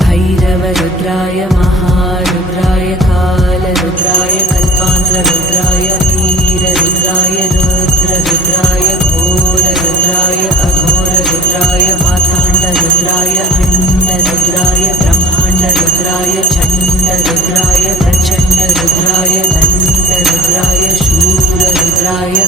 भैरवरुद्राय महारुद्राय कालरुद्राय कल्पान्तरुद्राय वीररुद्राय रुद्ररुद्राय घोररुद्राय अघोररुद्राय माताण्डरुद्राय अण्डरुद्राय ब्रह्माण्डरुद्राय चण्डरुद्राय प्रचण्डरुद्राय दण्डरुद्राय शूररुद्राय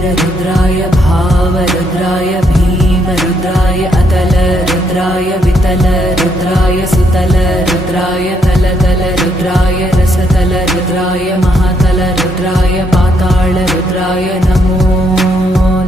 वीररुद्राय भावरुद्राय भीमरुद्राय अतलरुद्राय वितलरुद्राय सुतलरुद्राय तलतलरुद्राय रसतलरुद्राय महातलरुद्राय पाताळरुद्राय नमो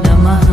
नमः।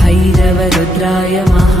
भैरवरुद्राय महारुद्राय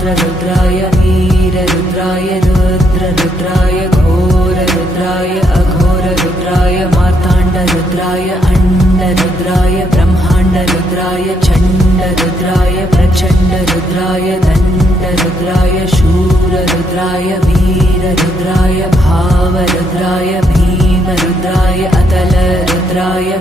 कल्पान्तरुद्राय वीररुद्राय रुद्ररुद्राय घोररुद्राय अघोररुद्राय मार्ताण्डरुद्राय अण्डरुद्राय ब्रह्माण्डरुद्राय चण्डरुद्राय प्रचण्डरुद्राय दण्डरुद्राय शूररुद्राय वीररुद्राय भावरुद्राय भीमरुद्राय अतलरुद्राय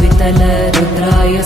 वितलरुद्राय